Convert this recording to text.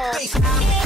Base.